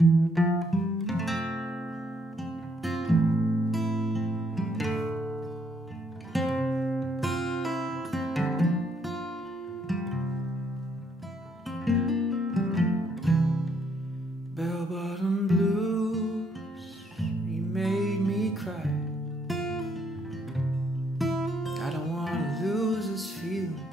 If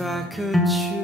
I could choose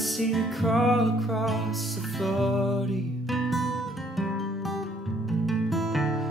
see me crawl across the floor to you?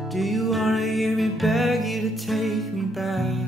Do you wanna hear me beg you to take me back?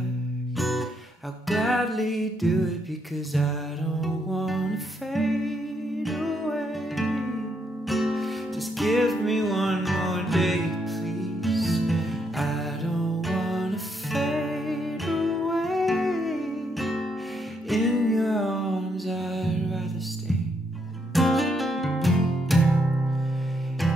I'll gladly do it because I don't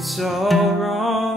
It's all wrong,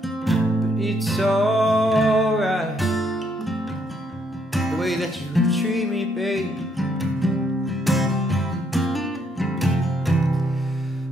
but it's alright. The way that you treat me, baby.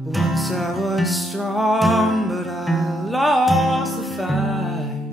Once I was strong, but I lost the fight.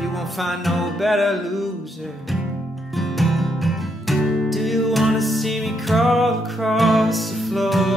You won't find no better loser. Do you wanna see me crawl across the floor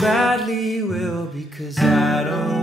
I gladly will because I don't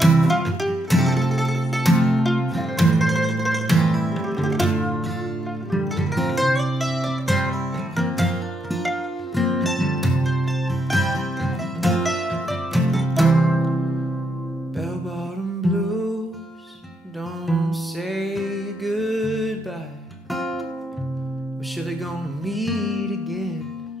surely gonna meet again.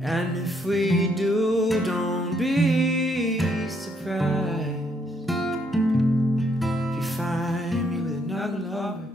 And if we do, don't be surprised if you find me with another lover.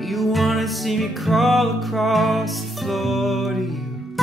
You wanna see me crawl across the floor to you?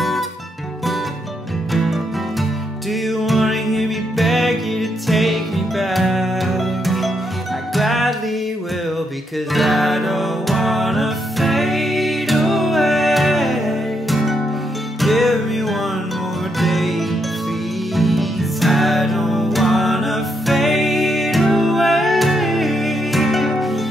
Do you wanna hear me beg you to because I don't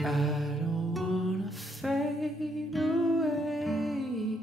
I don't wanna fade away.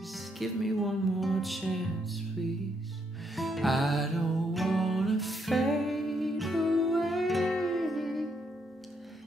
Just give me one more chance, please. I don't wanna fade away.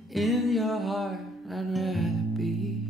In your heart, I'd rather be.